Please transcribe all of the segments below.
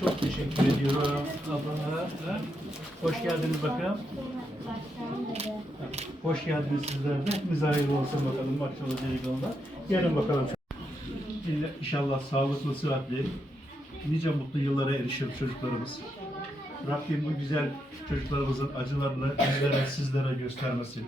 Çok teşekkür ediyorum ablalara. Hoş geldiniz bakalım. Hoş geldiniz sizler de. Hepiniz hayırlı olsun bakalım. Maşallah delikanlılar. Gelin bakalım. İnşallah sağlıklı, sıhhatli, nice mutlu yıllara erişir çocuklarımız. Rabbim bu güzel çocuklarımızın acılarını bizlere, sizlere göstermesin.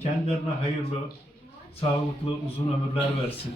Kendilerine hayırlı, sağlıklı, uzun ömürler versin.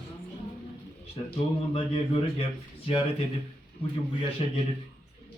İşte doğumunda göre gel, ziyaret edip bugün bu yaşa gelip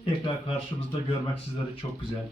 tekrar karşımızda görmek sizleri çok güzel.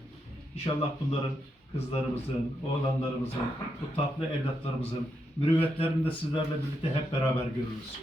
İnşallah bunların kızlarımızın, oğlanlarımızın, bu tatlı evlatlarımızın mürüvvetlerini de sizlerle birlikte hep beraber görürüz.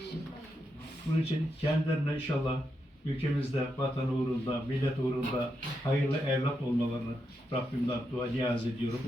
Bunun için kendilerine inşallah ülkemizde, vatan uğrunda, millet uğrunda hayırlı evlat olmalarını Rabbimden dua niyaz ediyorum.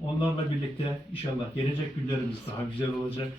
Onlarla birlikte inşallah gelecek günlerimiz daha güzel olacak.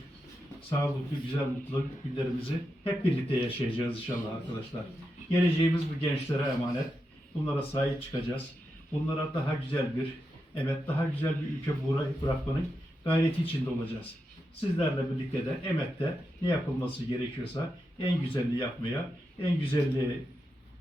Sağlıklı, güzel, mutlu günlerimizi hep birlikte yaşayacağız inşallah arkadaşlar. Geleceğimiz bu gençlere emanet. Bunlara sahip çıkacağız. Bunlara daha güzel bir, evet daha güzel bir ülke bıra- bırakmanın gayreti içinde olacağız. Sizlerle birlikte de emette ne yapılması gerekiyorsa en güzelini yapmaya, en güzelliği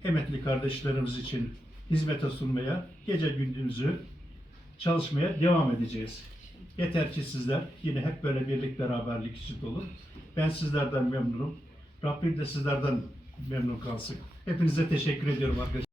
emetli kardeşlerimiz için hizmete sunmaya, gece gündüzü çalışmaya devam edeceğiz. Yeter ki sizler yine hep böyle birlik beraberlik içinde olun. Ben sizlerden memnunum. Rabbim de sizlerden memnun kalsın. Hepinize teşekkür ediyorum arkadaşlar.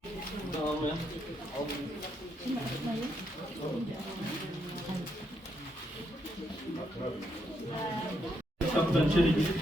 Kapıdan içeri içmeye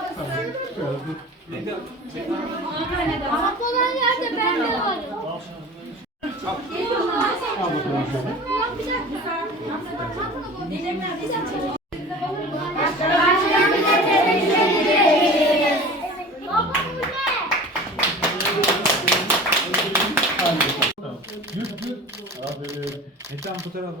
Yürü, yürü. Aferin. Lütfen fotoğrafı.